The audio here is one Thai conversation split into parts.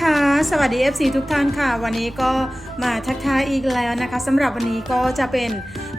ค่ะ สวัสดี FC ทุกท่านค่ะ วันนี้ก็มาทักทายอีกแล้วนะคะสำหรับวันนี้ก็จะเป็น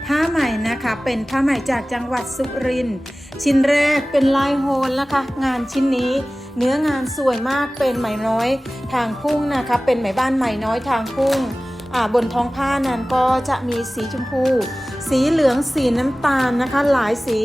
ผ้าใหม่นะคะ เป็นผ้าใหม่จากจังหวัดสุรินทร์ชิ้นแรกเป็นลายโฮลนะคะ งานชิ้นนี้เนื้องานสวยมากเป็นไหมน้อยทางพุ่งนะคะ เป็นไหมบ้านไหมน้อยทางพุ่งบนท้องผ้านั้นก็จะมีสีชมพู สีเหลืองสีน้ำตาลนะคะ หลายสี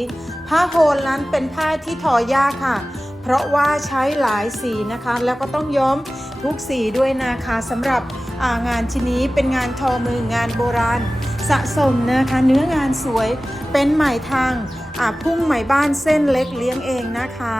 ผ้าโฮลนั้นเป็นผ้าที่ทอยากค่ะ เพราะว่าใช้หลายสีนะคะ แล้วก็ต้องย้อม ทุกสีด้วยนะคะสำหรับางานชิ้นนี้เป็นงานทอมืองานโบราณ สะสมนะคะเนื้องานสวยเป็นไหมทาง อ่าพุ่งไหมบ้านเส้นเล็กเลี้ยงเองนะคะ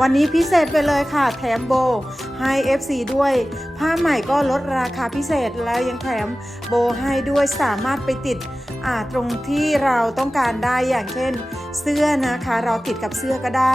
วันนี้พิเศษไปเลยค่ะ แถมโบให้ FC ด้วย ผ้าใหม่ก็ลดราคาพิเศษแล้วยังแถมโบให้ด้วยสามารถไปติดอ่าตรงที่เราต้องการได้อย่างเช่น เสื้อนะคะเราติดกับเสื้อก็ได้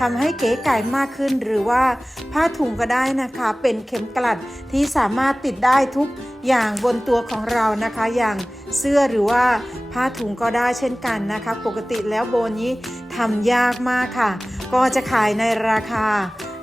ทำให้เก๋ไก่มากขึ้นหรือว่าผ้าถุงก็ได้นะคะ เป็นเข็มกลัดที่สามารถติดได้ทุกอย่างบนตัวของเรานะคะ อย่างเสื้อหรือว่าผ้าถุงก็ได้เช่นกันนะคะ ปกติแล้วโบนี้ทำยากมากค่ะ ก็จะขายในราคา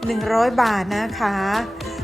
100 บาทนะคะ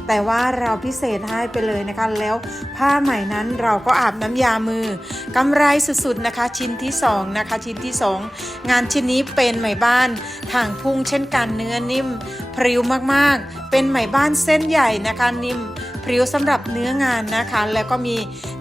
แต่ว่าเราพิเศษให้ไปเลยนะคะ แล้วผ้าใหม่นั้นเราก็อาบน้ำยามือกำไรสุดๆนะคะ ชิ้นที่สองนะคะชิ้นที่สองงานชิ้นนี้เป็นไหมบ้านทางพุ่งเช่นกันเนื้อนิ่มพริ้วมากๆ เป็นไหมบ้านเส้นใหญ่นะคะนิ่มพริ้วสำหรับเนื้องานนะคะ แล้วก็มี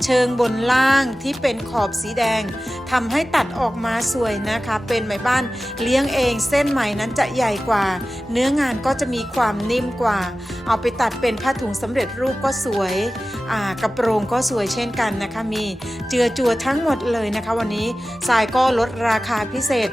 เชิงบนล่างที่เป็นขอบสีแดงทำให้ตัดออกมาสวยนะคะ เป็นไหมบ้านเลี้ยงเองเส้นไหมนั้นจะใหญ่กว่า เนื้องานก็จะมีความนิ่มกว่า เอาไปตัดเป็นผ้าถุงสำเร็จรูปก็สวยกระโปรงก็สวยเช่นกันนะคะ มีเจือจัวทั้งหมดเลยนะคะ วันนี้สายก็ลดราคาพิเศษ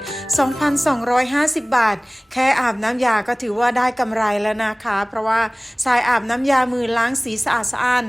2,250 บาท แค่อาบน้ำยาก็ถือว่าได้กำไรแล้วนะคะ เพราะว่าสายอาบน้ำยามือล้างสีสะอาดสะอ้าน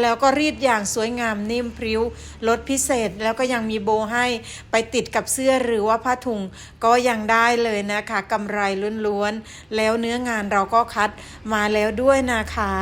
แล้วก็รีดอย่างสวยงามนิ่มพริ้วลดพิเศษแล้วก็ยังมีโบให้ไปติดกับเสื้อหรือว่าผ้าถุงก็ยังได้เลยนะคะกำไรล้วนๆ แล้วเนื้องานเราก็คัดมาแล้วด้วยนะคะ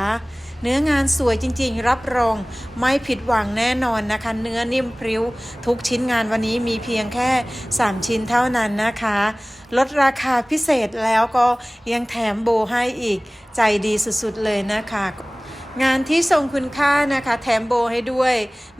เนื้องานสวยจริงๆ รับรองไม่ผิดหวังแน่นอนนะคะ เนื้อนิ่มพริ้ว ทุกชิ้นงานวันนี้มีเพียงแค่ 3 ชิ้นเท่านั้นนะคะ ลดราคาพิเศษแล้วก็ยังแถมโบให้อีกใจดีสุดๆเลยนะคะ งานที่ทรงคุณค่านะคะแถมโบให้ด้วย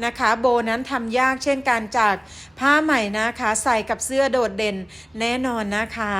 นะคะ โบนั้นทำยากเช่นกันจากผ้าใหม่นะคะ ใส่กับเสื้อโดดเด่นแน่นอนนะคะ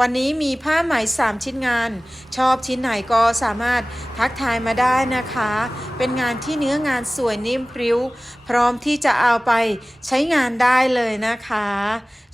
วันนี้มีผ้าไหม3 ชิ้นงาน ชอบชิ้นไหนก็สามารถทักทายมาได้นะคะ เป็นงานที่เนื้องานสวยนิ่มพริ้ว พร้อมที่จะเอาไปใช้งานได้เลยนะคะ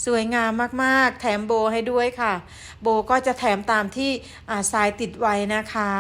สวยงามมากๆ แถมโบให้ด้วยค่ะ โบก็จะแถมตามที่อ่าทรายติดไว้นะคะ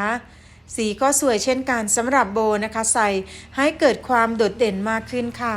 สีก็สวยเช่นกันสำหรับโบนะคะใส่ให้เกิดความโดดเด่นมากขึ้นค่ะ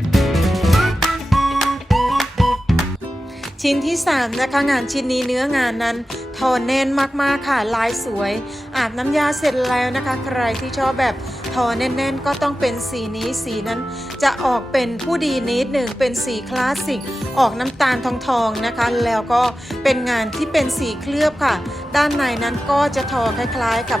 ชิ้นที่ 3 นะคะ งานชิ้นนี้เนื้องานนั้นทอแน่นมากๆค่ะลายสวย อาบน้ำยาเสร็จแล้วนะคะ ใครที่ชอบแบบทอแน่นๆ ก็ต้องเป็นสีนี้สีนั้นจะออกเป็นผู้ดีนิดหนึ่งเป็นสีคลาสสิก ออกน้ำตาลทองๆนะคะ แล้วก็เป็นงานที่เป็นสีเคลือบค่ะ ด้านในนั้นก็จะทอคล้ายๆกับ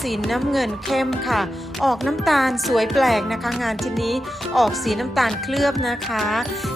สีน้ำเงินเข้มค่ะ ออกน้ำตาลสวยแปลกนะคะ งานชิ้นนี้ออกสีน้ำตาลเคลือบนะคะ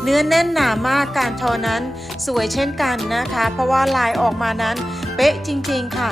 เนื้อแน่นหนามากการทอนั้นสวยเช่นกันนะคะ เพราะว่าลายออกมานั้นเป๊ะจริง ๆ ค่ะ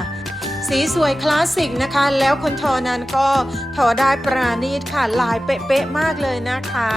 สีสวยคลาสสิกนะคะ แล้วคนทอนั้นก็ทอได้ปราณีตค่ะลายเป๊ะๆมากเลยนะคะ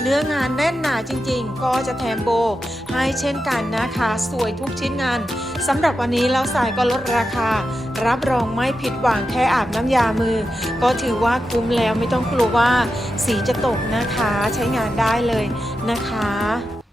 เนื้องานแน่นหนาจริงๆ ก็จะแถมโบให้เช่นกันนะคะ สวยทุกชิ้นงานสำหรับวันนี้เราสายก็ลดราคา รับรองไม่ผิดหวังแค่อาบน้ำยามือ ก็ถือว่าคุ้มแล้วไม่ต้องกลัวว่าสีจะตกนะคะ ใช้งานได้เลยนะคะ